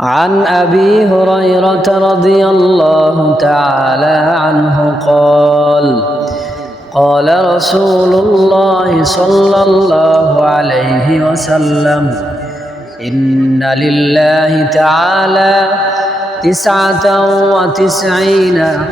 عن أبي هريرة رضي الله تعالى عنه قال قال رسول الله صلى الله عليه وسلم إن لله تعالى تسعة وتسعين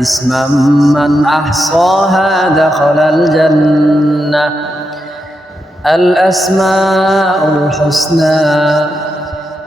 اسما من أحصاها دخل الجنة الأسماء الحسنى.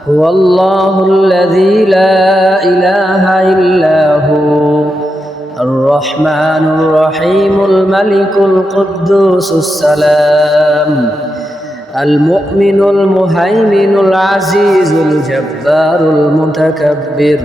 هو الله الذي لا إله إلا هو. الرحمن الرحيم الملك القدوس السلام. المؤمن المهيمن العزيز الجبار المتكبر.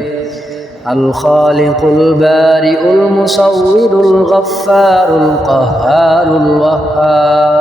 الخالق البارئ المصور الغفار القهار الوهاب.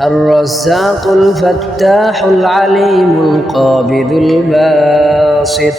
الرزاق الفتاح العليم القابض الباسط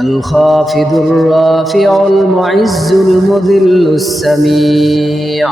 الخافض الرافع المعز المذل السميع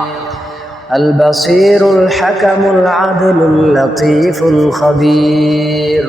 البصير الحكم العدل اللطيف الخبير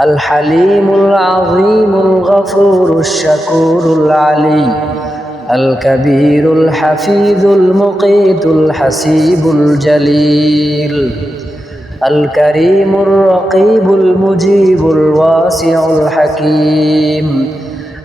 الحليم العظيم الغفور الشكور العلي الكبير الحفيظ المقيت الحسيب الجليل الكريم الرقيب المجيب الواسع الحكيم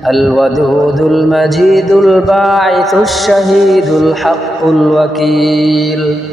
الودود المجيد الباعث الشهيد الحق الوكيل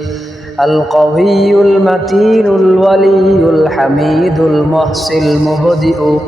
القوي المتين الولي الحميد المحصي المهدئ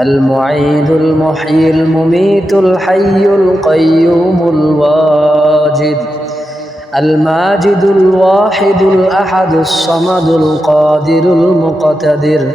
المعيد المحيي المميت الحي القيوم الواجد الماجد الواحد الأحد الصمد القادر المقتدر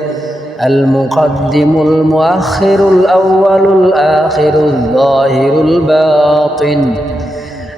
المقدم المؤخر الأول الآخر الظاهر الباطن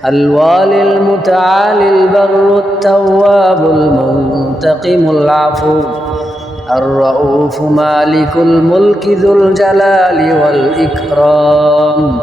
الوالي المتعالي البر التواب المنتقم العفو الرؤوف مالك الملك ذو الجلال والإكرام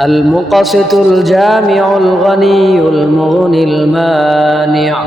المقسط الجامع الغني المغني المانع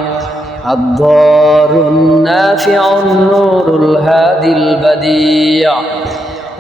الضار النافع النور الهادي البديع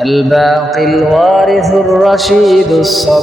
الباقي الوارث الرشيد الصبور.